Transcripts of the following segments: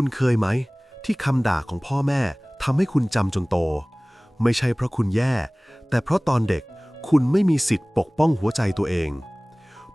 คุณเคยไหม ที่คำด่าของพ่อแม่ทำให้คุณจำจนโต ไม่ใช่เพราะคุณแย่ แต่เพราะตอนเด็กคุณไม่มีสิทธิ์ปกป้องหัวใจตัวเอง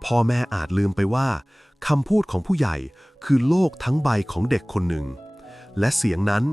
พ่อแม่อาจลืมไปว่าคำพูดของผู้ใหญ่คือโลกทั้งใบของเด็กคนหนึ่ง และเสียงนั้น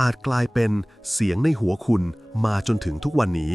อาจกลายเป็นเสียงในหัวคุณมาจนถึงทุกวันนี้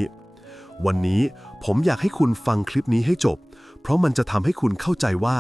วันนี้ผมอยากให้คุณฟังคลิปนี้ให้จบ เพราะมันจะทำให้คุณเข้าใจว่า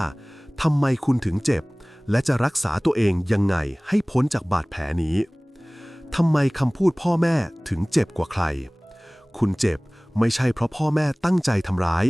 ทำไมคุณถึงเจ็บ และจะรักษาตัวเองยังไงให้พ้นจากบาดแผลนี้ทำไมคำพูดพ่อแม่ถึงเจ็บกว่าใคร คุณเจ็บไม่ใช่เพราะพ่อแม่ตั้งใจทำร้าย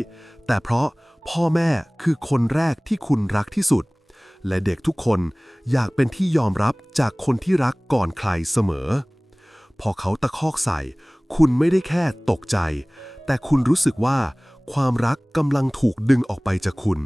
แต่เพราะพ่อแม่คือคนแรกที่คุณรักที่สุด และเด็กทุกคนอยากเป็นที่ยอมรับจากคนที่รักก่อนใครเสมอ พอเขาตะคอกใส่ คุณไม่ได้แค่ตกใจ แต่คุณรู้สึกว่าความรักกำลังถูกดึงออกไปจากคุณ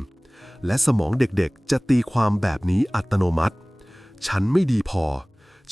และสมองเด็กๆ จะตีความแบบนี้อัตโนมัติ ฉันไม่ดีพอ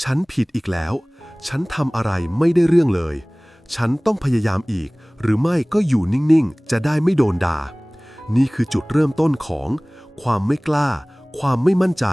ฉันผิดอีกแล้ว ฉันทำอะไรไม่ได้เรื่องเลย ฉันต้องพยายามอีก หรือไม่ก็อยู่นิ่งๆ จะได้ไม่โดนด่า นี่คือจุดเริ่มต้นของ ความไม่กล้า ความไม่มั่นใจ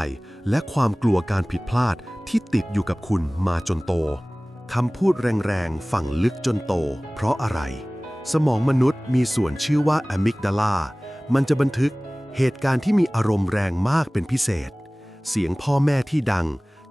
และความกลัวการผิดพลาดที่ติดอยู่กับคุณมาจนโตคำพูดแรงๆ ฝังลึกจนโต เพราะอะไร สมองมนุษย์มีส่วนชื่อว่าอะมิกดาลา มันจะบันทึก เหตุการณ์ที่มีอารมณ์แรงมากเป็นพิเศษ เสียงพ่อแม่ที่ดัง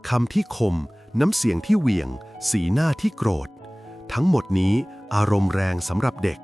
คำที่คม น้ำเสียงที่เหวี่ยง สีหน้าที่โกรธ ทั้งหมดนี้อารมณ์แรงสำหรับเด็ก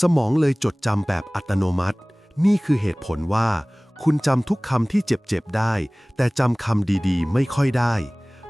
สมองเลยจดจำแบบอัตโนมัติ นี่คือเหตุผลว่า คุณจำทุกคำที่เจ็บๆได้ แต่จำคำดีๆ ไม่ค่อยได้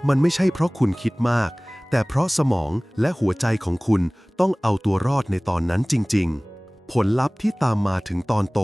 มันไม่ใช่เพราะคุณคิดมาก แต่เพราะสมองและหัวใจของคุณต้องเอาตัวรอดในตอนนั้นจริง ๆ ผลลัพธ์ที่ตามมาถึงตอนโต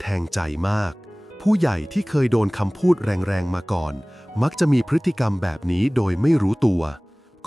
แทงใจมาก ผู้ใหญ่ที่เคยโดนคำพูดแรงๆมาก่อน มักจะมีพฤติกรรมแบบนี้โดยไม่รู้ตัว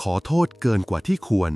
ขอโทษเกินกว่าที่ควร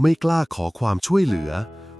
ไม่กล้าขอความช่วยเหลือ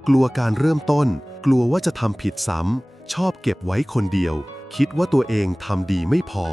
กลัวการเริ่มต้น กลัวว่าจะทำผิดซ้ำชอบเก็บไว้คนเดียว คิดว่าตัวเองทำดีไม่พอ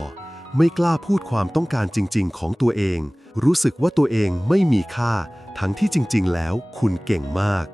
ไม่กล้าพูดความต้องการจริง ๆ ของตัวเอง รู้สึกว่าตัวเองไม่มีค่า ทั้งที่จริง ๆ แล้วคุณเก่งมาก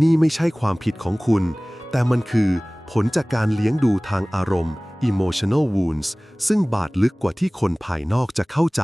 นี่ไม่ใช่ความผิดของคุณ แต่มันคือผลจากการเลี้ยงดูทางอารมณ์ emotional wounds ซึ่งบาดลึกกว่าที่คนภายนอกจะเข้าใจ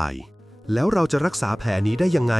แล้วเราจะรักษาแผลนี้ได้ยังไง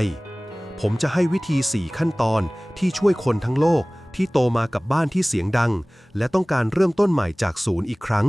ผมจะให้วิธี 4 ขั้นตอนที่ช่วยคนทั้งโลกที่โตมากับบ้านที่เสียงดัง และต้องการเริ่มต้นใหม่จากศูนย์อีกครั้ง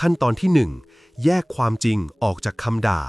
ขั้นตอนที่ 1 แยกความจริงออกจากคำด่า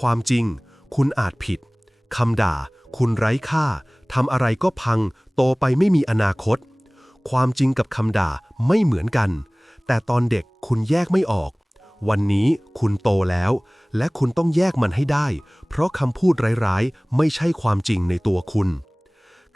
ความจริง คุณอาจผิดคำด่า คุณไร้ค่า ทำอะไรก็พัง โตไปไม่มีอนาคต ความจริงกับคำด่าไม่เหมือนกัน แต่ตอนเด็กคุณแยกไม่ออก วันนี้คุณโตแล้ว และคุณต้องแยกมันให้ได้ เพราะคำพูดร้ายๆ ไม่ใช่ความจริงในตัวคุณ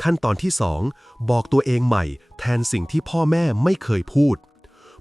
ขั้นตอนที่ 2 บอกตัวเองใหม่ แทนสิ่งที่พ่อแม่ไม่เคยพูด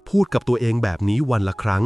พูดกับตัวเองแบบนี้วันละครั้ง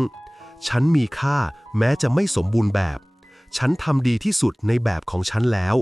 ฉันมีค่าแม้จะไม่สมบูรณ์แบบ ฉันทำดีที่สุดในแบบของฉันแล้ว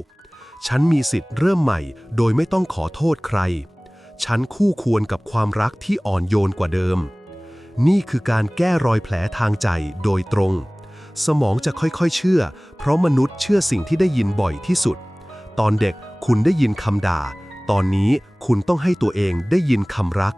ฉันมีสิทธิ์เริ่มใหม่ โดยไม่ต้องขอโทษใคร ฉันคู่ควรกับความรักที่อ่อนโยนกว่าเดิม นี่คือการแก้รอยแผลทางใจโดยตรง สมองจะค่อยๆเชื่อ เพราะมนุษย์เชื่อสิ่งที่ได้ยินบ่อยที่สุด ตอนเด็กคุณได้ยินคำด่า ตอนนี้คุณต้องให้ตัวเองได้ยินคำรัก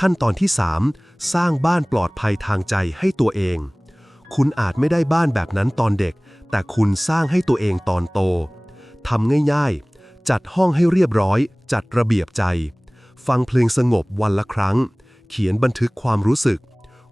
ขั้นตอนที่ 3 สร้างบ้านปลอดภัยทางใจให้ตัวเอง คุณอาจไม่ได้บ้านแบบนั้นตอนเด็ก แต่คุณสร้างให้ตัวเองตอนโต ทำง่ายๆ จัดห้องให้เรียบร้อย จัดระเบียบใจ ฟังเพลงสงบวันละครั้ง เขียนบันทึกความรู้สึก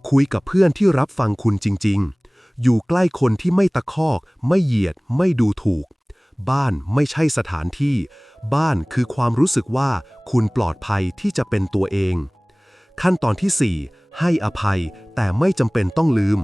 คุยกับเพื่อนที่รับฟังคุณจริง ๆ อยู่ใกล้คนที่ไม่ตะคอก ไม่เหยียด ไม่ดูถูก บ้านไม่ใช่สถานที่ บ้านคือความรู้สึกว่าคุณปลอดภัยที่จะเป็นตัวเอง ขั้นตอนที่ 4 ให้อภัยแต่ไม่จำเป็นต้องลืม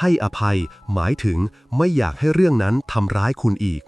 ให้อภัยหมายถึงไม่อยากให้เรื่องนั้นทำร้ายคุณอีก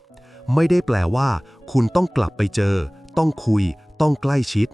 ไม่ได้แปลว่า คุณต้องกลับไปเจอ ต้องคุย ต้องใกล้ชิด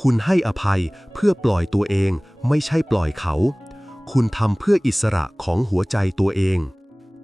คุณให้อภัยเพื่อปล่อยตัวเอง ไม่ใช่ปล่อยเขา คุณทำเพื่ออิสระของหัวใจตัวเอง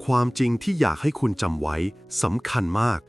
ความจริงที่อยากให้คุณจำไว้สำคัญมาก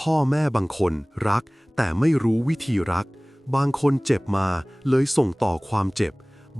พ่อแม่บางคนรัก แต่ไม่รู้วิธีรัก บางคนเจ็บมาเลยส่งต่อความเจ็บ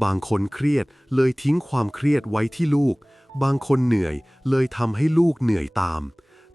บางคนเครียดเลยทิ้งความเครียดไว้ที่ลูก บางคนเหนื่อยเลยทำให้ลูกเหนื่อยตาม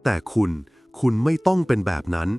แต่คุณ คุณไม่ต้องเป็นแบบนั้น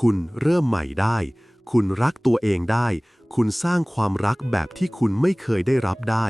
คุณเริ่มใหม่ได้ คุณรักตัวเองได้ คุณสร้างความรักแบบที่คุณไม่เคยได้รับได้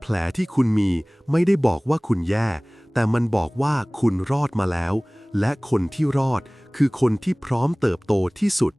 แผลที่คุณมีไม่ได้บอกว่าคุณแย่ แต่มันบอกว่าคุณรอดมาแล้ว และคนที่รอดคือคนที่พร้อมเติบโตที่สุด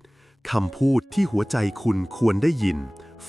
คำพูดที่หัวใจคุณควรได้ยิน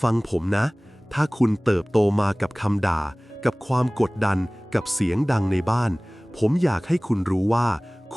ฟังผมนะ ถ้าคุณเติบโตมากับคำด่า กับความกดดัน กับเสียงดังในบ้าน ผมอยากให้คุณรู้ว่า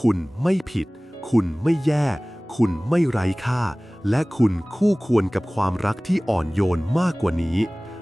คุณไม่ผิด คุณไม่แย่ คุณไม่ไร้ค่า และคุณคู่ควรกับความรักที่อ่อนโยนมากกว่านี้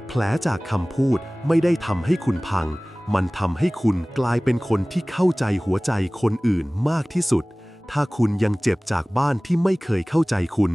แผลจากคำพูดไม่ได้ทำให้คุณพัง มันทำให้คุณกลายเป็นคนที่เข้าใจหัวใจคนอื่นมากที่สุด ถ้าคุณยังเจ็บจากบ้านที่ไม่เคยเข้าใจคุณ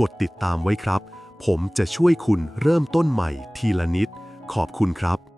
กดติดตามไว้ครับ ผมจะช่วยคุณเริ่มต้นใหม่ทีละนิด ขอบคุณครับ